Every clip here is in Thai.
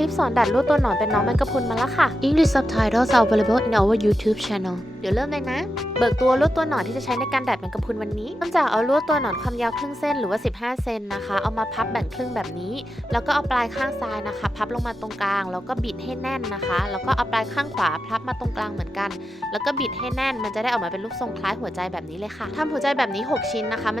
ลิปสอนดัดลวดตัวหนอนเป็นน้องแมงกะพรุนมาแล้วค่ะ English subtitles are available in our YouTube channel เดี๋ยวเริ่มเลยนะ เบิกตัวลวดตัวหนอนที่จะใช้ในการดัดแมงกะพรุนวันนี้เริ่มจากเอาลวดตัวหนอนความยาวครึ่งเส้นหรือว่า 15 เซนนะคะ เอามาพับแบ่งครึ่งแบบนี้ แล้วก็เอาปลายข้างซ้ายนะคะ พับลงมาตรงกลาง แล้วก็บิดให้แน่นนะคะ แล้วก็เอาปลายข้างขวาพับมาตรงกลางเหมือนกัน แล้วก็บิดให้แน่น มันจะได้ออกมาเป็นรูปทรงคล้ายหัวใจแบบนี้เลยค่ะทำหัวใจแบบนี้ 6 ชิ้นนะคะ มั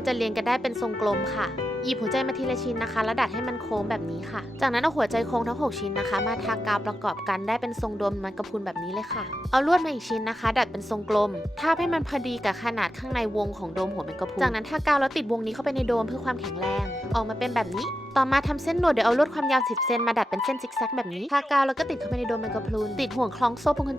นจะเรียงกันได้เป็นทรงกลมค่ะ หยิบหัวใจมาทีละชิ้นนะคะ แล้วดัดให้มันโค้งแบบนี้ค่ะ จากนั้นเอาหัวใจโค้งทั้ง 6 ชิ้นนะคะ มาทากาวประกอบกันได้เป็นทรงโดมมันกระพุนแบบนี้เลยค่ะ เอาลวดมาอีกชิ้นนะคะ ดัดเป็นทรงกลมทาบให้มันพอดีกับขนาดข้างในวงของโดมหัวมันกระพุนจากนั้นทากาวแล้วติดวงนี้เข้าไปในโดมเพื่อความแข็งแรง ออกมาเป็นแบบนี้ต่อมาทำเส้นหนวดโดยเอาลวดความยาว 10 เซนมาดัดเป็นเส้นซิกแซกแบบนี้ทากาวแล้วก็ติดเข้าไปในโดมแมงกะพรุนติดห่วงคล้องโซ่พวงกุญ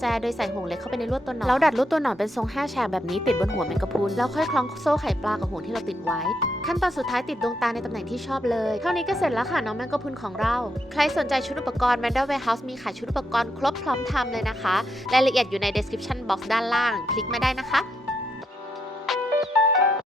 แจโดยใส่ห่วงเล็กเข้าไปในลวดตัวหนอนแล้วดัดลวดตัวหนอนเป็นทรง5ฉากแบบนี้ติดบนหัวแมงกะพรุนแล้วค่อยคล้องโซ่ไข่ปลากับห่วงที่เราติดไว้ ขั้นตอนสุดท้ายติดดวงตาในตำแหน่งที่ชอบเลย เท่านี้ก็เสร็จแล้วค่ะน้องแมงกะพรุนของเรา ใครสนใจชุดอุปกรณ์ Vendor Warehouse มีขายชุดอุปกรณ์ครบพร้อมทำเลยนะคะ รายละเอียดอยู่ใน description box ด้านล่าง คลิกมาได้นะคะ